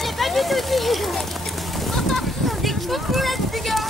J'ai pas du tout dit. Des coucou là, les gars.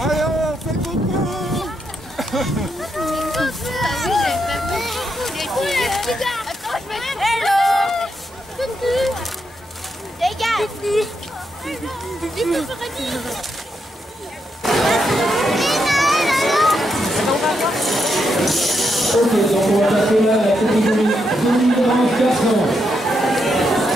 Allez, on fait coucou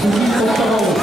次の方を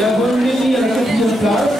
Gabon Lenny à la quatrième place.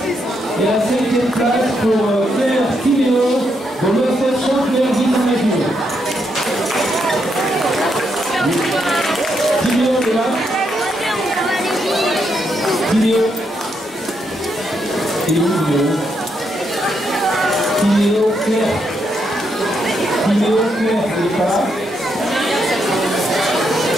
Et la cinquième place pour Claire Timéo, de l'ESN Chanteur Ville-en-Major. Timéo est là. Timéo. Et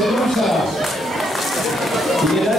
Nice Blanchard. Il est là,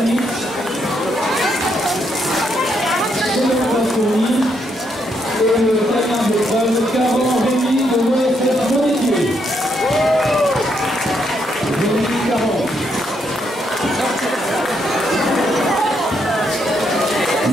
pour Nice. Et le gagnant de preuve, Caron Rémi de. Rémi Caron.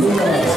Le.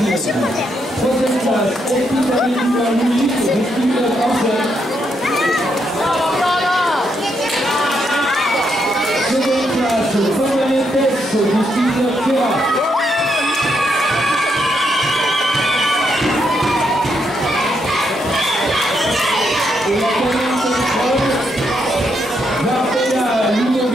Louise. Quatrième. Troisième place, Epidamie Louis de Style Angèle. Seconde